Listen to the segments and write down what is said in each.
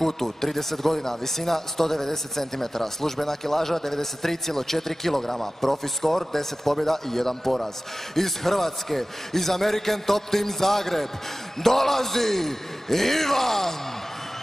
Kutu, 30 godina, visina 190 cm, službena kilaža 93,4 kg, profi skor 10 pobjeda i 1 poraz. Iz Hrvatske, iz American Top Team Zagreb, dolazi Ivan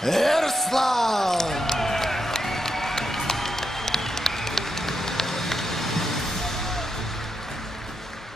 Erslan!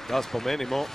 Da spomenimo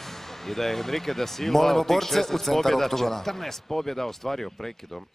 i da je Enrique da Silva Molimo borce u 16 centar pobjeda, oktogona. 14 pobjeda ostvario prekidom.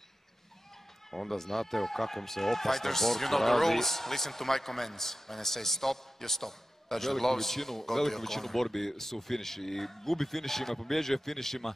Onda znate o kakvom se opasnom borcu you know the radi. rules. Listen to my commands. When I say stop, you stop. Touch the Veliku gloves, većinu, veliku corner. borbi su finiši i gubi finišima, pobjeđuje finišima.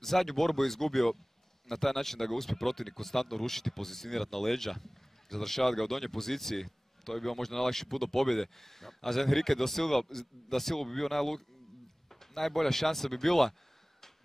Zadnju borbu je izgubio na taj način da ga uspije protivnik konstantno rušiti, pozicionirati na leđa, zadršavati ga u donjoj poziciji. To je bio možda najlakši put do pobjede. A za Enrique da Silva, da Silva bi bio najlu- najbolja šansa bi bila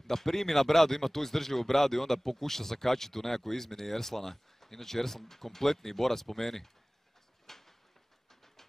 da primi na bradu, ima tu izdržljivu bradu i onda pokuša zakačiti u nekakvoj izmjeni Erslana. Inače Erslan kompletni borac po meni.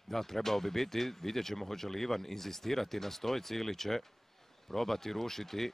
Da, trebao bi biti. Vidjet ćemo hoće li Ivan inzistirati na stojci ili će probati rušiti.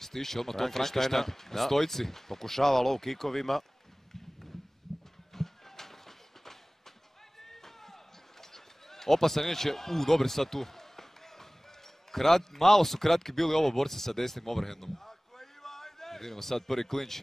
Stiše odmah to Frankensteina, Frankenstein na stojci. Pokušava low kickovima. Opasan inače, u, dobro sad tu. Krat, malo su kratki bili ovo borci sa desnim overhandom. Vidimo sad prvi klinč.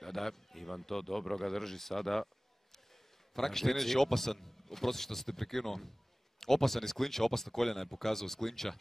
Da, da, Ivan to dobro ga drži sada. Frankenstein žici. inače opasan, oprosti što ste prekinuo. Opasan iz klinča, opasna koljena je pokazao iz klinča.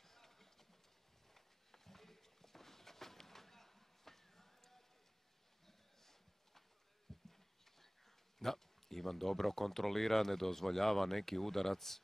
Da, Ivan dobro kontrolira, ne dozvoljava neki udarac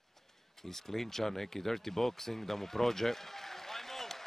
iz klinča, neki dirty boxing da mu prođe.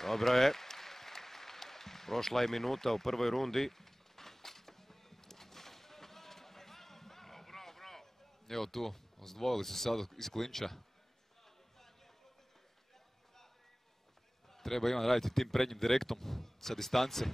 Dobro je. Prošla je minuta u prvoj rundi. Evo tu, ozdvojili su sad iz klinča. Treba Ivan raditi tim prednjim direktom sa distance.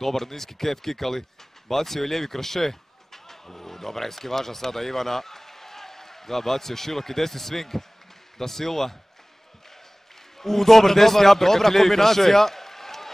Dobar niski calf kick, ali bacio je lijevi kroše. U, dobra je skivaža sada Ivana. Da, bacio je široki desni swing. Da Silva. U, dobar desni uppercut Dobra i lijevi kroše.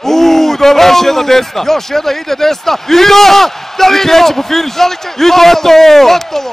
Kombinacija. U, dobro, još jedna desna. Još jedna ide desna. I da! Da I vidimo! kreće po finiš. I gotovo! Gotovo!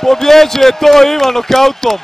Pobjeđuje to Ivan nokautom.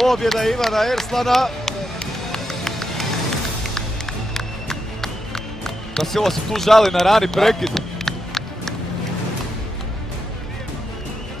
Pobjeda Ivana Erslana. Da Silva se tu žali na rani prekid.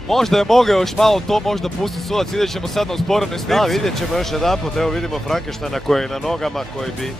Možda je mogao još malo to možda pustiti sudac, ćemo sad na usporenoj snimci. Da, vidjet ćemo još jedan put. Evo vidimo Frankensteina koji je na nogama, koji bi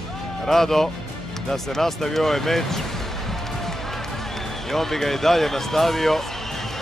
rado da se nastavi ovaj meč. I on bi ga i dalje nastavio.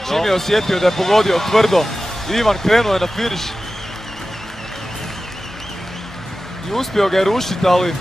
Čim je osjetio da je pogodio tvrdo, Ivan krenuo je na finiš. I uspio ga je rušiti, ali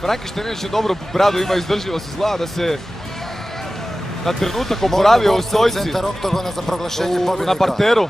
Frankenstein inače dobro bradu ima izdržljivost, izgleda da se na trenutak oporavio u stojci centar oktogona za proglašenje u- pobjednika. na parteru.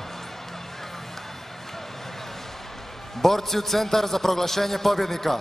Borci u centar za proglašenje pobjednika.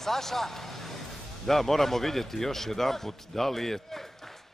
Saša! Da, moramo vidjeti još jedan put da li je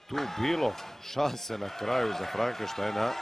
tu bilo šanse na kraju za Frankensteina.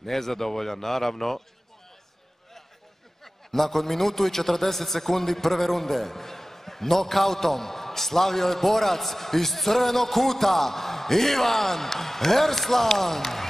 Nezadovoljan naravno. Nakon minutu i 40 sekundi prve runde, nokautom slavio je borac iz crvenog kuta, Ivan Erslan.